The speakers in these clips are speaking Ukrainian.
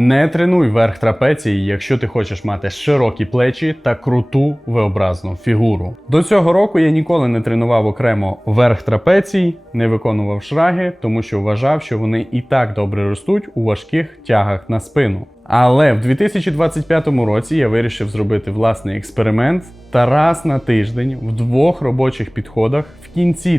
Не тренуй верх трапеції, якщо ти хочеш мати широкі плечі та круту V-образну фігуру. До цього року я ніколи не тренував окремо верх трапецій, не виконував шраги, тому що вважав, що вони і так добре ростуть у важких тягах на спину. Але в 2025 році я вирішив зробити власний експеримент та раз на тиждень в двох робочих підходах в кінці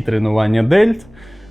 тренування дельт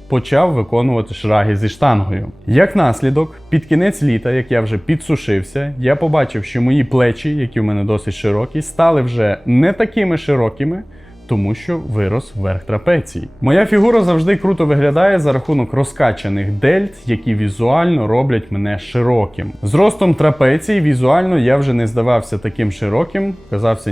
почав виконувати шраги зі штангою. Як наслідок, під кінець літа, як я вже підсушився, я побачив, що мої плечі, які в мене досить широкі, стали вже не такими широкими. Тому що вирос верх трапеції. Моя фігура завжди круто виглядає за рахунок розкачаних дельт, які візуально роблять мене широким. З ростом трапеції візуально я вже не здавався таким широким, казався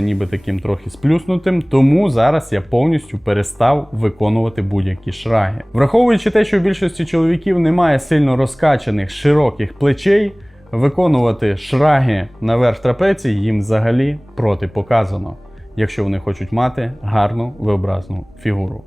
ніби таким трохи сплюснутим, тому зараз я повністю перестав виконувати будь-які шраги. Враховуючи те, що в більшості чоловіків немає сильно розкачаних широких плечей, виконувати шраги наверх трапеції їм взагалі протипоказано якщо вони хочуть мати гарну V-образну фігуру.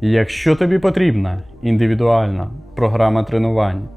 Якщо тобі потрібна індивідуальна програма тренувань,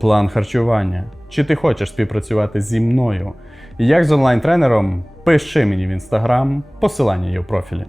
план харчування, чи ти хочеш співпрацювати зі мною, як з онлайн-тренером, пиши мені в інстаграм, посилання є в профілі.